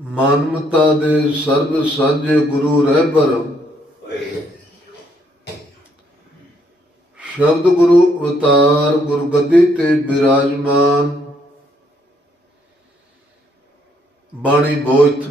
ਮਾਨਵਤਾ ਦੇ ਸਰਬ ਸਾਂਝੇ ਗੁਰੂ ਰਹਿਬਰ ਸ਼ਬਦ ਗੁਰੂ ਅਵਤਾਰ ਗੁਰਗੱਦੀ ਤੇ ਬਿਰਾਜਮਾਨ। ਬਾਣੀ ਬੋਇਤ।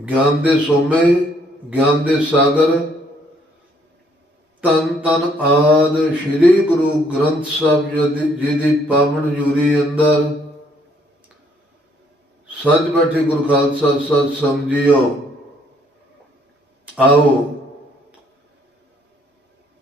ਗਿਆਨ ਦੇ ਸੋਮੇ, ਗਿਆਨ ਦੇ ਸਾਗਰ। ਤਨ ਤਨ ਆਦ ਸ੍ਰੀ ਗੁਰੂ ਗ੍ਰੰਥ ਸਾਹਿਬ ਜੀ ਦੀ- ਜੀ ਦੀ ਪਾਵਨ ਜੂਰੀ ਅੰਦਰ। ਸੱਜ ਬੈਠੇ ਗੁਰੂ ਖਾਲਸਾ ਸਤ ਸਮਝਿਓ। ਆਓ।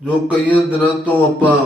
ਜੋ ਕਈਆਂ ਦਿਨਾਂ ਤੋਂ ਆਪਾਂ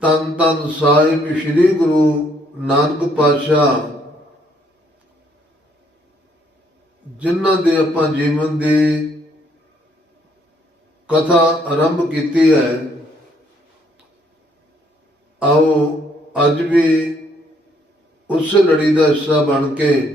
ਤਨ ਤਨ ਸਾਹਿਬ ਸ੍ਰੀ ਗੁਰੂ ਨਾਨਕ ਪਾਤਸ਼ਾਹ, ਜਿਨ੍ਹਾਂ ਦੇ ਆਪਾਂ ਜੀਵਨ ਦੀ ਕਥਾ ਆਰੰਭ ਕੀਤੀ ਹੈ, ਆਓ ਅੱਜ ਵੀ ਉਸ ਲੜੀ ਦਾ ਹਿੱਸਾ ਬਣ ਕੇ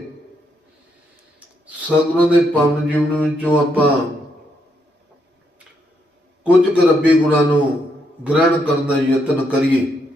ਸਤਿਗੁਰਾਂ ਦੇ ਪਾਵਨ ਜੀਵਨ ਵਿੱਚੋਂ ਆਪਾਂ ਕੁਝ ਕੁ ਰੱਬੀ ਗੁਣਾਂ ਨੂੰ ਗ੍ਰਹਿਣ ਕਰਨ ਦਾ ਯਤਨ ਕਰੀਏ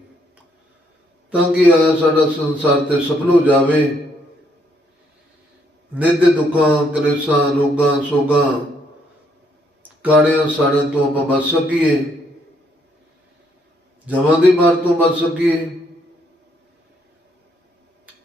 ਤਾਂ ਕਿ ਆ ਸਾਡਾ ਸੰਸਾਰ ਤੇ ਸਫਲ ਹੋ ਜਾਵੇ। ਨਿੱਧ ਦੁੱਖਾਂ, ਕਲੇਸ਼ਾਂ, ਰੋਗਾਂ, ਸੋਗਾਂ, ਕਾੜਿਆਂ, ਸਾੜਿਆਂ ਤੋਂ ਆਪਾਂ ਬਚ ਸਕੀਏ। ਜਮਾਂ ਦੀ ਮਾਰ ਤੋਂ ਬਚ ਸਕੀਏ।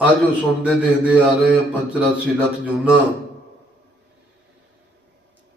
ਅੱਜ ਉਹ ਸੁਣਦੇ ਦੇਖਦੇ ਆ ਰਹੇ ਆ 85 ਲੱਖ ਜੂਨਾ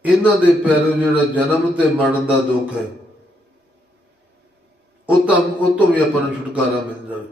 ਇਹਨਾਂ ਦੇ ਪੈਰੋਂ ਜਿਹੜਾ ਜਨਮ ਤੇ ਮਰਨ ਦਾ ਦੁੱਖ ਹੈ, ਉਹ ਤਾਂ ਉਹ ਤੋਂ ਵੀ ਆਪਾਂ ਨੂੰ ਛੁਟਕਾਰਾ ਮਿਲ ਜਾਵੇ।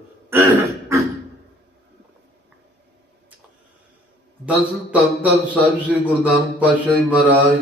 ਦਸ ਤਨ ਤਨ ਸਾਹਿਬ ਸ੍ਰੀ ਗੁਰਦਾਨ ਪਾਤਸ਼ਾਹੀ ਮਹਾਰਾਜ,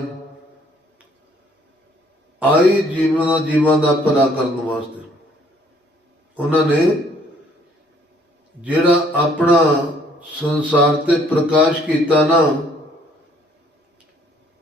ਆਈ ਜੀਵਨ ਜੀਵਾਂ ਦਾ ਭਲਾ ਕਰਨ ਵਾਸਤੇ। ਉਹਨਾਂ ਨੇ ਜਿਹੜਾ ਆਪਣਾ ਸੰਸਾਰ ਤੇ ਪ੍ਰਕਾਸ਼ ਕੀਤਾ ਨਾ,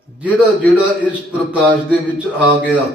ਜਿਹੜਾ ਜਿਹੜਾ ਇਸ ਪ੍ਰਕਾਸ਼ ਦੇ ਵਿੱਚ ਆ ਗਿਆ,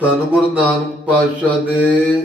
ਧੰਨ ਗੁਰੂ ਨਾਨਕ ਪਾਤਸ਼ਾਹ ਦੇ,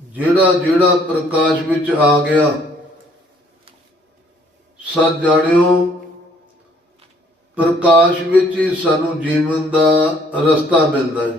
ਜਿਹੜਾ ਜਿਹੜਾ ਪ੍ਰਕਾਸ਼ ਵਿੱਚ ਆ ਗਿਆ, ਸੱਚ ਜਾਣਿਓ, ਪ੍ਰਕਾਸ਼ ਵਿੱਚ ਹੀ ਸਾਨੂੰ ਜੀਵਨ ਦਾ ਰਸਤਾ ਮਿਲਦਾ ਹੈ।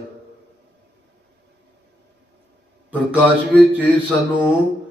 ਪ੍ਰਕਾਸ਼ ਵਿੱਚ ਹੀ ਸਾਨੂੰ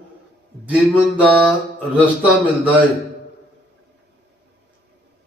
ਜੀਵਨ ਦਾ ਰਸਤਾ ਮਿਲਦਾ ਹੈ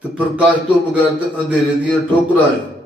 ਤੇ ਪ੍ਰਕਾਸ਼ ਤੋਂ ਬਗੈਰ ਤੇ ਅੰਧੇਰੇ ਦੀਆਂ ਠੋਕਰਾਂ ਹੈ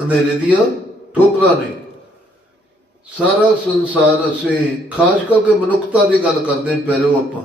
ਅੰਧੇਰੇ ਦੀਆਂ ਠੋਕਰਾਂ ਨੇ। ਸਾਰਾ ਸੰਸਾਰ ਅਸੀਂ ਖਾਸ ਕਰਕੇ ਮਨੁੱਖਤਾ ਦੀ ਗੱਲ ਕਰਦੇ ਪਹਿਲੋ ਆਪਾਂ।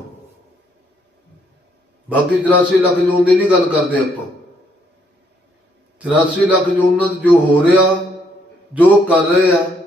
ਬਾਕੀ 84 ਲੱਖ ਜੂਨ ਦੀ ਨਹੀਂ ਗੱਲ ਕਰਦੇ ਆਪਾਂ। 84 ਲੱਖ ਜੂਨ ਨਾਲ ਜੋ ਹੋ ਰਿਹਾ, ਜੋ ਕਰ ਰਹੇ ਆ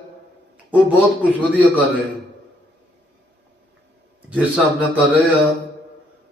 ਉਹ ਬਹੁਤ ਕੁਝ ਵਧੀਆ ਕਰ ਰਹੇ ਆ ਜਿਸ ਹਿਸਾਬ ਨਾਲ ਕਰ ਰਹੇ ਆ,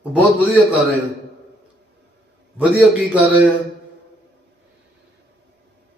ਉਹ ਬਹੁਤ ਵਧੀਆ ਕਰ ਰਹੇ ਆ ਵਧੀਆ ਕੀ ਕਰ ਰਹੇ ਆ?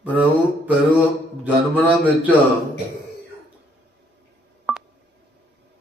ਪਰ ਉਹ ਪਹਿਲੋ ਜਨਮਣਾ ਵਿੱਚ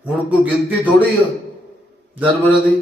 ਹੁਣ ਕੋਈ ਗਿਣਤੀ ਥੋੜੀ ਆ ਜਾਨਵਰਾਂ ਦੀ।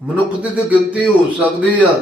ਮਨੁੱਖ ਦੀ ਤੇ ਗਿਣਤੀ ਹੋ ਸਕਦੀ ਆ,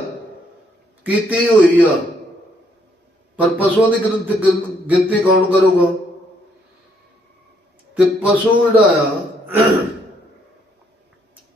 ਕੀਤੀ ਹੋਈ ਆ। ਪਰ ਪਸ਼ੂਆਂ ਦੀ ਗਿਣਤੀ ਗਿਣਤੀ ਕੌਣ ਕਰੂਗਾ? ਤੇ ਪਸ਼ੂ ਜਿਹੜਾ ਆ,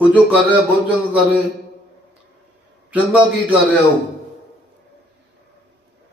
ਉਹ ਜੋ ਕਰ ਰਿਹਾ, ਬਹੁਤ ਚੰਗਾ ਕਰ ਰਿਹਾ। ਚੰਗਾ ਕੀ ਕਰ ਰਿਹਾ ਉਹ?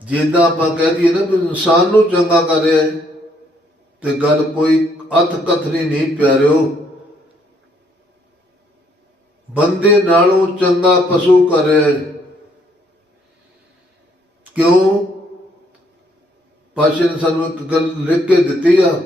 ਜਿੱਦਾਂ ਆਪਾਂ ਕਹਿ ਦਈਏ ਨਾ ਵੀ ਇਨਸਾਨ ਨੂੰ ਚੰਗਾ ਕਰ ਰਿਹਾ ਹੈ, ਤੇ ਗੱਲ ਕੋਈ ਅਥ ਕਥਨੀ ਨਹੀਂ ਪਿਆਰਿਓ। ਬੰਦੇ ਨਾਲੋਂ ਚੰਗਾ ਪਸ਼ੂ ਕਰ ਰਿਹਾ ਹੈ। ਕਿਉਂ? ਪਾਸ਼ੇ ਨੇ ਸਾਨੂੰ ਇੱਕ ਗੱਲ ਲਿਖ ਕੇ ਦਿੱਤੀ ਆ।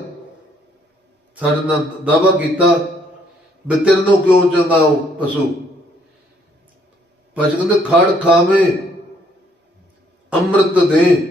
ਸਾਡੇ ਨਾਲ ਦਾਵਾ ਕੀਤਾ ਵੀ ਤੇਰੇ ਨੂੰ ਕਿਉਂ ਚੰਗਾ ਉਹ ਪਸ਼ੂ? ਪਾਸ਼ੇ ਕਹਿੰਦੇ, ਖੜ ਖਾਵੇ, ਅੰਮ੍ਰਿਤ ਦੇ।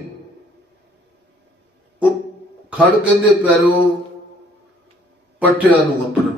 ਉਹ ਖੜ ਕਹਿੰਦੇ ਪੈਰੋ ਪੱਠਿਆਂ ਨੂੰ ਆਪਣੇ,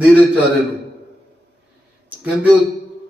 ਨੀਰੇ ਚਾਰੇ ਨੂੰ। ਕਹਿੰਦੇ ਉਹ-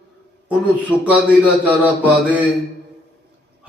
ਉਹਨੂੰ ਸੁੱਕਾ ਨੀਰਾ ਚਾਰਾ ਪਾ ਦੇ,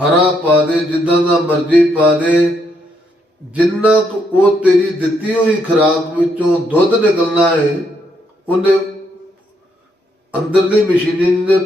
ਹਰਾ ਪਾ ਦੇ, ਜਿੱਦਾਂ ਦਾ ਮਰਜ਼ੀ ਪਾ ਦੇ। ਜਿੰਨਾ ਕੁ ਉਹ ਤੇਰੀ ਦਿੱਤੀ ਹੋਈ ਖੁਰਾਕ ਵਿੱਚੋਂ ਦੁੱਧ ਨਿਕਲਣਾ ਹੈ ਉਹਨੇ ਅੰਦਰਲੀ ਮਸ਼ੀਨੀ ਨੇ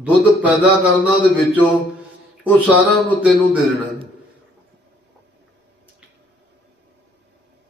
ਦੁੱਧ ਪੈਦਾ ਕਰਨਾ ਉਹਦੇ ਵਿੱਚੋਂ, ਉਹ ਸਾਰਾ ਨੂੰ ਤੈਨੂੰ ਦੇ ਦੇਣਾ।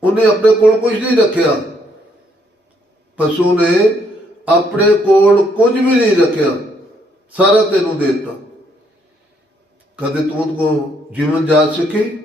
ਉਹਨੇ ਆਪਣੇ ਕੋਲ ਕੁਝ ਨਹੀਂ ਰੱਖਿਆ। ਪਸ਼ੂ ਨੇ ਆਪਣੇ ਕੋਲ ਕੁਝ ਵੀ ਨਹੀਂ ਰੱਖਿਆ। ਸਾਰਾ ਤੈਨੂੰ ਦੇ ਦਿੱਤਾ। ਕਦੇ ਤੂੰ ਕੋ ਜੀਵਨ ਜਾਚ ਸਿੱਖੀ?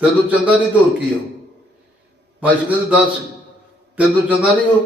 ਤੈਨੂੰ ਚੰਗਾ ਨਹੀਂ ਤੋਰ ਕੀ ਹੋ? ਪਾਸ਼ ਕਹਿੰਦੇ ਦੱਸ, ਤੈਨੂੰ ਚੰਗਾ ਨਹੀਂ ਹੋ?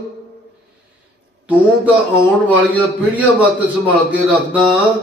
ਤੂੰ ਤਾਂ ਆਉਣ ਵਾਲੀਆਂ ਪੀੜ੍ਹੀਆਂ ਵਾਸਤੇ ਸੰਭਾਲ ਕੇ ਰੱਖਦਾ,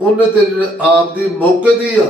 ਉਹਨੇ ਤੇ ਆਪ ਦੀ ਮੌਕੇ ਦੀ ਆ,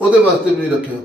ਉਹਦੇ ਵਾਸਤੇ ਵੀ ਨਹੀਂ ਰੱਖਿਆ।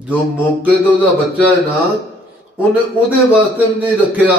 ਜੋ ਮੌਕੇ ਤੇ ਉਹਦਾ ਬੱਚਾ ਹੈ ਨਾ, ਉਹਨੇ ਉਹਦੇ ਵਾਸਤੇ ਵੀ ਨਹੀਂ ਰੱਖਿਆ,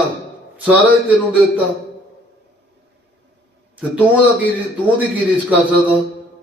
ਸਾਰਾ ਹੀ ਤੈਨੂੰ ਦੇ ਦਿੱਤਾ। ਤੇ ਤੂੰ ਉਹਦਾ ਕੀ ਤੂੰ ਉਹਦੀ ਕੀ ਰੀਸ ਕਰ ਸਕਦਾ?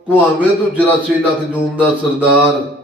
ਭਾਵੇਂ ਤੂੰ 84 ਲੱਖ ਜੂਨ ਦਾ ਸਰਦਾਰ।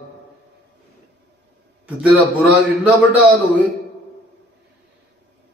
ਤੇ ਤੇਰਾ ਬੁਰਾ ਇੰਨਾ ਵੱਡਾ ਹਾਲ ਹੋਵੇ।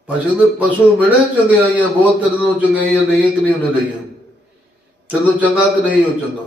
ਪਸ਼ੂ ਦੇ ਪਸ਼ੂ ਮਿਲੇ ਚੰਗਿਆਈਆਂ, ਬਹੁਤ ਤੇਰੇ ਤੋਂ ਚੰਗਿਆਈਆਂ ਨਹੀਂ ਕਿ ਨਹੀਂ ਉਹਨੇ ਲਈਆਂ। ਤੈਨੂੰ ਚੰਗਾ ਕਿ ਨਹੀਂ ਉਹ ਚੰਗਾ?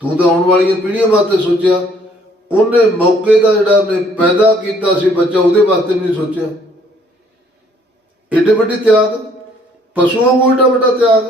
ਤੂੰ ਤਾਂ ਆਉਣ ਵਾਲੀਆਂ ਪੀੜ੍ਹੀਆਂ ਵਾਸਤੇ ਸੋਚਿਆ। ਉਹਨੇ ਮੌਕੇ ਦਾ ਜਿਹੜਾ ਉਹਨੇ ਪੈਦਾ ਕੀਤਾ ਸੀ ਬੱਚਾ, ਉਹਦੇ ਵਾਸਤੇ ਵੀ ਨਹੀਂ ਸੋਚਿਆ। ਏਡੇ ਵੱਡੇ ਤਿਆਗ, ਪਸ਼ੂਆਂ ਕੋਲ ਏਡਾ ਵੱਡਾ ਤਿਆਗ।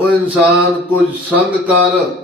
ਉਹ ਇਨਸਾਨ ਕੁਝ ਸੰਗ ਕਰ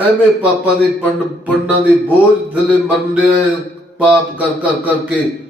ਐਵੇਂ ਪਾਪਾਂ ਦੀ ਪੰਡ ਪੰਡਾਂ ਦੀ ਬੋਝ ਥੱਲੇ ਮਰਦੇ ਪਾਪ ਕਰ ਕਰ ਕਰਕੇ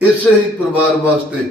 ਇਸੇ ਹੀ ਪਰਿਵਾਰ ਵਾਸਤੇ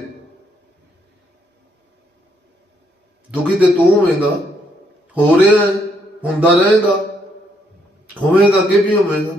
ਦੁਖੀ ਤੇ ਤੂੰ ਹੋਵੇਂਗਾ ਹੋ ਰਿਹਾ ਹੈ, ਹੁੰਦਾ ਰਹੇਗਾ ਹੋਵੇਗਾ ਕਿ ਵੀ ਹੋਵੇਗਾ।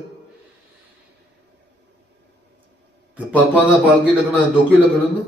ਤੇ ਪਾਪਾਂ ਦਾ ਫਲ ਕੀ ਲੱਗਣਾ ਦੁੱਖ ਹੀ ਲੱਗਣਾ ਨਾ।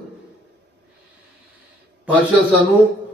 ਪਾਸ਼ਾ ਸਾਨੂੰ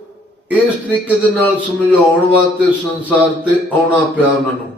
ਇਸ ਤਰੀਕੇ ਦੇ ਨਾਲ ਸਮਝਾਉਣ ਵਾਸਤੇ ਸੰਸਾਰ ਤੇ ਆਉਣਾ ਪਿਆ ਉਹਨਾਂ ਨੂੰ।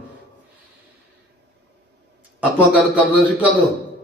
ਆਪਾਂ ਗੱਲ ਕਰ ਰਹੇ ਸੀ ਕਦੋਂ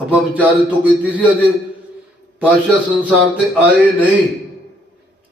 ਆਪਾਂ ਵਿਚਾਰੇ ਤੋਂ ਕੀਤੀ ਸੀ ਅਜੇ। ਪਾਸ਼ਾ ਸੰਸਾਰ ਤੇ ਆਏ ਨਹੀਂ।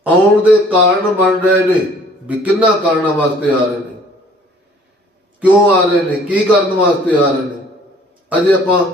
ਆਉਣ ਦੇ ਕਾਰਨ ਬਣ ਰਹੇ ਨੇ ਵੀ ਕਿੰਨਾ ਕਾਰਨਾਂ ਵਾਸਤੇ ਆ ਰਹੇ ਨੇ? ਕਿਉਂ ਆ ਰਹੇ ਨੇ? ਕੀ ਕਰਨ ਵਾਸਤੇ ਆ ਰਹੇ ਨੇ? ਅਜੇ ਆਪਾਂ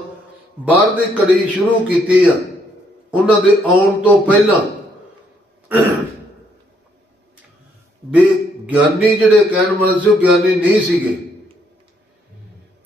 ਬਾਹਰ ਦੀ ਕੜੀ ਸ਼ੁਰੂ ਕੀਤੀ ਆ। ਉਹਨਾਂ ਦੇ ਆਉਣ ਤੋਂ ਪਹਿਲਾਂ ਵੀ ਗਿਆਨੀ ਜਿਹੜੇ ਕਹਿਣ ਵਾਲੇ ਸੀ, ਉਹ ਗਿਆਨੀ ਨਹੀਂ ਸੀਗੇ।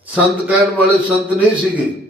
ਸੰਤ ਕਹਿਣ ਵਾਲੇ ਸੰਤ ਨਹੀਂ ਸੀਗੇ।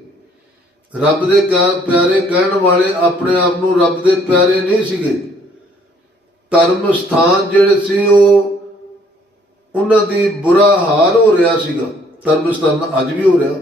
ਰੱਬ ਦੇ ਪਿਆਰੇ ਕਹਿਣ ਵਾਲੇ ਆਪਣੇ ਆਪ ਨੂੰ ਰੱਬ ਦੇ ਪਿਆਰੇ ਨਹੀਂ ਸੀਗੇ। ਧਰਮ ਸਥਾਨ ਜਿਹੜੇ ਸੀ, ਉਹ ਉਹਨਾਂ ਦੀ ਬੁਰਾ ਹਾਲ ਹੋ ਰਿਹਾ ਸੀਗਾ। ਧਰਮ ਸਥਾਨ ਅੱਜ ਵੀ ਹੋ ਰਿਹਾ।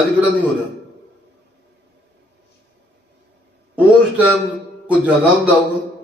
ਅੱਜ ਕਿਹੜਾ ਨਹੀਂ ਹੋ ਰਿਹਾ? ਉਸ ਟਾਈਮ ਕੁਝ ਜ਼ਿਆਦਾ ਹੁੰਦਾ ਹੋਊਗਾ।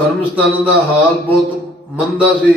ਧਰਮ ਸਥਾਨ ਦਾ ਹਾਲ ਬਹੁਤ ਮੰਦਾ ਸੀ।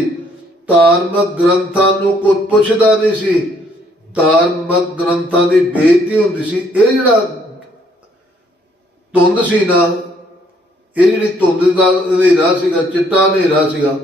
ਧਾਰਮਿਕ ਗ੍ਰੰਥਾਂ ਨੂੰ ਕੋਈ ਪੁੱਛਦਾ ਨਹੀਂ ਸੀ। ਧਾਰਮਿਕ ਗ੍ਰੰਥਾਂ ਦੀ ਬੇਇੱਜ਼ਤੀ ਹੁੰਦੀ ਸੀ। ਇਹ ਜਿਹੜਾ ਧੁੰਦ ਸੀ ਨਾ, ਇਹ ਜਿਹੜੀ ਧੁੰਦ ਦਾ ਹਨੇਰਾ ਸੀਗਾ, ਚਿੱਟਾ ਹਨੇਰਾ ਸੀਗਾ,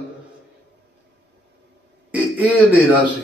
ਇਹ ਇਹ ਹਨੇਰਾ ਸੀ।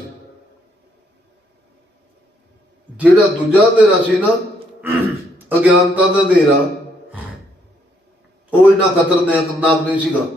ਜਿਹੜਾ ਦੂਜਾ ਹਨੇਰਾ ਸੀ ਨਾ, ਅਗਿਆਨਤਾ ਦਾ ਹਨੇਰਾ ਉਹ ਇੰਨਾ ਖਤਰਨਾਕ ਨਾਮ ਨਹੀਂ ਸੀਗਾ।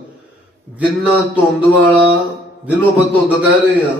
ਜਿੰਨਾ ਧੁੰਦ ਵਾਲਾ, ਜਿਹਨੂੰ ਆਪਾਂ ਧੁੰਦ ਕਹਿ ਰਹੇ ਆ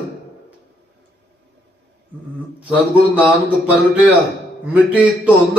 ਸਤਿਗੁਰੂ ਨਾਨਕ ਪ੍ਰਗਟਿਆ, ਮਿੱਟੀ ਧੁੰਦ,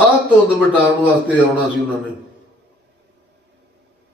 ਆਹ ਧੁੰਦ ਮਿਟਾਉਣ ਵਾਸਤੇ ਆਉਣਾ ਸੀ ਉਹਨਾਂ ਨੇ।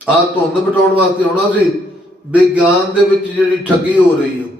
ਆਹ ਧੁੰਦ ਮਿਟਾਉਣ ਵਾਸਤੇ ਆਉਣਾ ਸੀ। ਵਿਗਿਆਨ ਦੇ ਵਿੱਚ ਜਿਹੜੀ ਠੱਗੀ ਹੋ ਰਹੀ ਹੈ,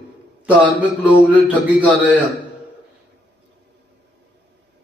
ਧਾਰਮਿਕ ਲੋਕ ਜਿਹੜੇ ਠੱਗੀ ਕਰ ਰਹੇ ਆ,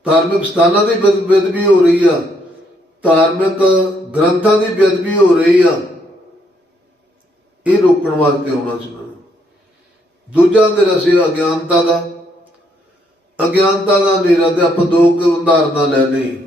ਧਾਰਮਿਕ ਸਥਾਨਾਂ ਦੀ ਬੇਦ- ਬੇਅਦਬੀ ਹੋ ਰਹੀ ਆ ਧਾਰਮਿਕ ਗ੍ਰੰਥਾਂ ਦੀ ਬੇਅਦਬੀ ਹੋ ਰਹੀ ਆ। ਇਹ ਰੋਕਣ ਵਾਸਤੇ ਆਉਣਾ ਸੀ ਉਹਨਾਂ ਦੂਜਾ ਦੇ ਰਸੇ ਅਗਿਆਨਤਾ ਦਾ। ਅਗਿਆਨਤਾ ਦਾ ਨੇਰਾ ਤੇ ਆਪਾਂ ਦੋ ਕੁ ਉਦਾਹਰਨਾਂ ਲੈ ਲਈ।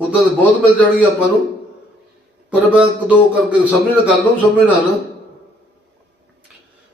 ਉਹ ਤਾਂ ਬਹੁਤ ਮਿਲ ਜਾਣਗੇ ਆਪਾਂ ਨੂੰ। ਪਰ ਮੈਂ ਇੱਕ ਦੋ ਕਰਕੇ ਸਮਝਣ ਗੱਲ ਨੂੰ ਸਮਝਣਾ ਨਾ।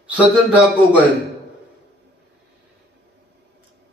ਸੱਜਣ ਠਾਕੋ ਗਏ।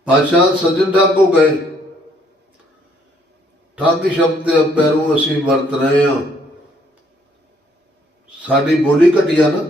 ਪਾਸ਼ਾ ਸੱਜਣ ਠਾਕੋ ਗਏ। ਠੱਗ ਸ਼ਬਦ ਦੇ ਪੈਰੋਂ ਅਸੀਂ ਵਰਤ ਰਹੇ ਹਾਂ। ਸਾਡੀ ਬੋਲੀ ਘਟਿਆ ਨਾ।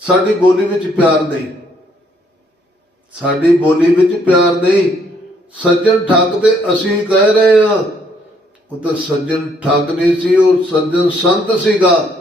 ਸਾਡੀ ਬੋਲੀ ਵਿੱਚ ਪਿਆਰ ਨਹੀਂ। ਸਾਡੀ ਬੋਲੀ ਵਿੱਚ ਪਿਆਰ ਨਹੀਂ। ਸੱਜਣ ਠੱਗ ਤੇ ਅਸੀਂ ਕਹਿ ਰਹੇ ਹਾਂ। ਉਹ ਤਾਂ ਸੱਜਣ ਠੱਗ ਨਹੀਂ ਸੀ, ਉਹ ਸੱਜਣ ਸੰਤ ਸੀਗਾ।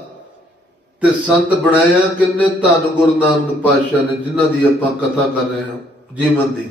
ਤੇ ਸੰਤ ਬਣਾਇਆ ਕਿੰਨੇ? ਧੰਨ ਗੁਰੂ ਨਾਨਕ ਪਾਤਸ਼ਾਹ ਨੇ, ਜਿਨ੍ਹਾਂ ਦੀ ਆਪਾਂ ਕਥਾ ਕਰ ਰਹੇ ਹਾਂ ਜੀਵਨ ਦੀ।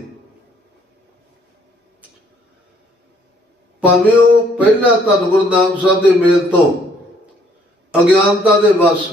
ਭਾਵੇਂ ਉਹ ਪਹਿਲਾਂ ਧੰਨ ਗੁਰੂ ਨਾਨਕ ਸਾਹਿਬ ਦੇ ਮੇਲ ਤੋਂ ਅਗਿਆਨਤਾ ਦੇ ਵਸ